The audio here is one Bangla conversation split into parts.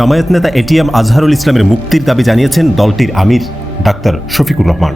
জামায়াত নেতা এটিএম আজহারুল ইসলামের মুক্তির দাবি জানিয়েছেন দলটির আমির ডাক্তার শফিকুর রহমান।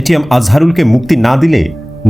এটিএম আজহারুলকে মুক্তি না দিলে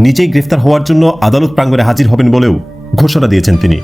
নিজেই গ্রেফতার হওয়ার জন্য আদালত প্রাঙ্গণে হাজির হবেন বলেও ঘোষণা দিয়েছেন তিনি।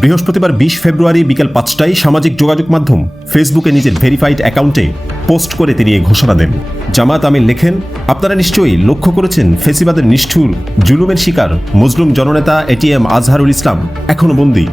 বৃহস্পতিবার বিশ ফেব্রুয়ারি বিকেল পাঁচটায় সামাজিক যোগাযোগ মাধ্যম ফেসবুকে নিজের ভেরিফাইড অ্যাকাউন্টে পোস্ট করে তিনি এই ঘোষণা দেন। জামাত আমির লেখেন, আপনারা নিশ্চয়ই লক্ষ্য করেছেন ফেসিবাদের নিষ্ঠুর, জুলুমের শিকার মুসলিম জননেতা এটিএম আজহারুল ইসলাম এখনও বন্দী।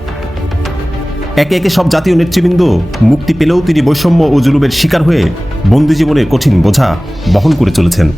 একে একে সব জাতীয় নেতৃবৃন্দ মুক্তি পেলেও তিনি বৈষম্য ও জুলুমের শিকার হয়ে বন্দি জীবনের কঠিন বোঝা বহন করে চলেছেন।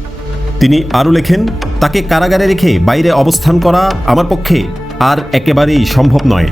তিনি আরও লেখেন, তাকে কারাগারে রেখে বাইরে অবস্থান করা আমার পক্ষে আর একেবারেই সম্ভব নয়।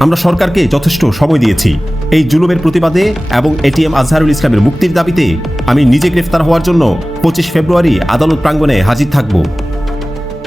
আমরা সরকারকে যথেষ্ট সময় দিয়েছি। এই জুলুমের প্রতিবাদে এবং এটিএম আজহারুল ইসলামের মুক্তির দাবিতে আমি নিজে গ্রেফতার হওয়ার জন্য পঁচিশ ফেব্রুয়ারি আদালত প্রাঙ্গণে হাজির থাকব।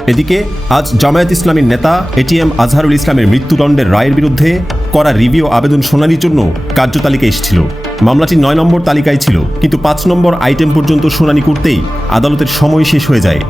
এদিকে আজ জামায়াত ইসলামীর নেতা এটিএম আজহারুল ইসলামের মৃত্যুদণ্ডের রায়ের বিরুদ্ধে করা রিভিউ আবেদন শোনানির জন্য কার্যতালিকা এসেছিল। মামলাটি নয় নম্বর তালিকায় ছিল, কিন্তু পাঁচ নম্বর আইটেম পর্যন্ত শুনানি করতেই আদালতের সময় শেষ হয়ে যায়।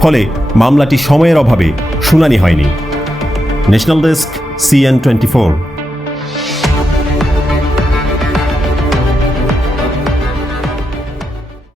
ফলে মামলাটি সময়ের অভাবে শুনানি হয়নি। National desk, CN twenty four.